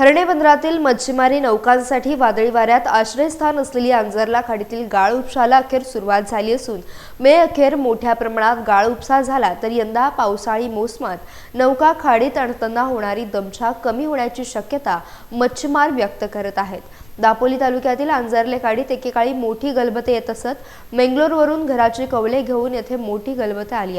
हरणे बंदरातील मच्छीमारी नौकांसाठी वादळी वाऱ्यात आश्रयस्थान असलेली अंजरला खाडीतील गाळ उपशाला अखेर सुरुवात झाली असून मे अखेर मोठ्या प्रमाणात गाळ उपसा झाला तर यंदा पावसाळी मोसमात नौका खाडीत आणताना होणारी दमछाक कमी होण्याची शक्यता मच्छीमार व्यक्त करत आहेत. दापोली तालुक्यातील अंजरले खाडीत एकेकाळी मोठी गलबते येत असत. मेंगलोरवरून घराची कवले घेऊन येथे मोठी गलबते आली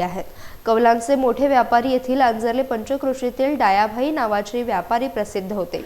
आहेत. कवलांचे मोठे व्यापारी येथील अंजरले पंचकृषीतील डायाभाई नावाचे व्यापारी प्रसिद्ध होते.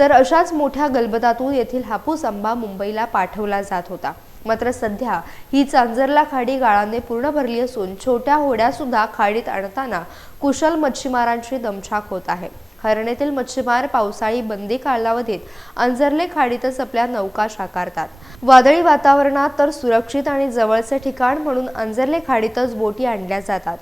तर अशाच मोठ्या गलबतातून येथील हापूस आंबा मुंबईला पाठवला जात होता. मात्र सध्या ही चांजरला खाडी गाळाने पूर्ण भरली असून छोट्या होड्या सुद्धा खाडीत आणताना कुशल मच्छीमारांची दमछाक होत आहे. हरणेतील मच्छीमार पावसाळी बंदी कालावधीत अंजरले खाडीतच आपल्या नौका साकारतात वादळी वातावरणात तर सुरक्षित आणि जवळचे ठिकाण म्हणून अंजरले खाडीतच बोटी आणल्या जातात.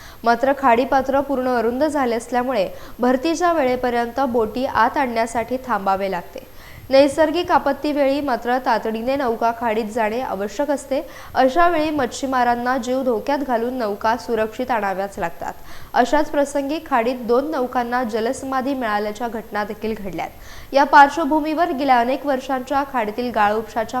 मात्र खाडीपात्र पूर्ण अरुंद झाले असल्यामुळे भरतीच्या वेळेपर्यंत बोटी आत आणण्यासाठी थांबावे लागते. नैसर्गिक आपत्तीवेळी मात्र तातडीने नौका खाडीत जाणे आवश्यक असते. अशा वेळी मच्छीमारांना जीव धोक्यात घालून नौका सुरक्षित आणाव्याच लागतात. अशाच प्रसंगी खाडीत दोन नौकांना जलसमाधी मिळाल्याच्या घटना देखील घडल्यात. या पार्श्वभूमीवर गेल्या अनेक वर्षांच्या खाडीतील गाळउपशाच्या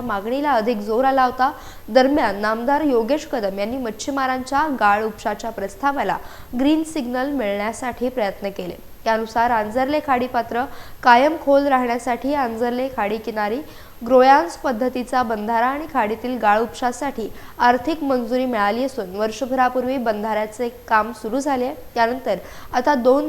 मागणीला अधिक जोर आला होता. दरम्यान नामदार योगेश कदम यांनी मच्छीमारांच्या गाळ उपशाच्या प्रस्तावाला ग्रीन सिग्नल मिळण्यासाठी प्रयत्न केले. त्यानुसार आंजर्ले खाडीपात्र कायम खोल राहण्यासाठी आंजर्ले खाडी किनारी ग्रोयांस पद्धतीचा बंधारा आणि खाडीतील गाळ उपशासाठी आर्थिक मंजुरी मिळाली असून वर्षभरापूर्वी बंधाऱ्याचे काम सुरू झाले. त्यानंतर आता दोन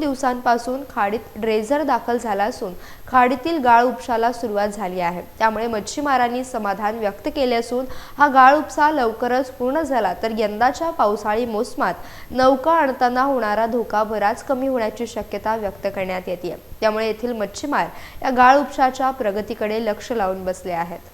दिवसांपासून खाडीत ड्रेझर दाखल झाला असून खाडीतील गाळ उपशाला सुरुवात झाली आहे. त्यामुळे मच्छीमारांनी समाधान व्यक्त केले असून हा गाळ उपसा लवकरच पूर्ण झाला तर यंदाच्या पावसाळी मोसमात नौका आणताना होणारा धोका बराच कमी होण्याची शक्यता व्यक्त करण्यात येते त्यामुळे येथील मच्छीमार या गाळ उपशाच्या प्रगतीकडे लक्ष लावून बसले आहेत